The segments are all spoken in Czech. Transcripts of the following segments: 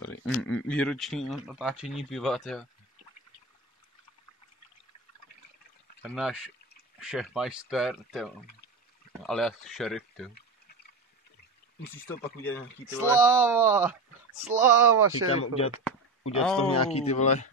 Tady, mm, mm, výroční natáčení piva, tyjo. Ten náš šefmeister, tyjo. Alias šerif, tyjo. Musíš to pak udělat nějaký ty vole. Sláva! Sláva, šerife. udělat, udělat to nějaký ty vole.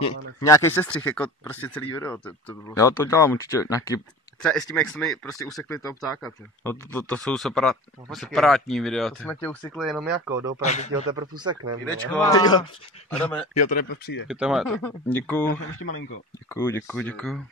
Ně, nějaký sestřih, jako prostě celý video, to, to by bylo. Jo, to dělám určitě nějaký, Třeba i s tím, jak jsme mi prostě usekli toho ptáka, ty. no to, to, to jsou separát, No, počkej, separátní videa, To tyjo. jsme tě usikli jenom jako, doopravdy ti ho teprve usekneme. Jdečko. Jo. Adame. Jo, to neprve přijde. To to, děkuju, Ještě malinko. děkuju, děkuju, děkuju.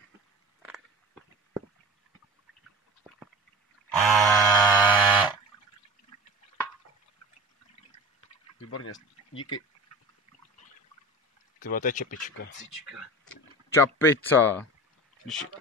Výborně. Díky. Ty vole, to je čepička. Čapica.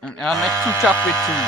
On a tout tapé tout.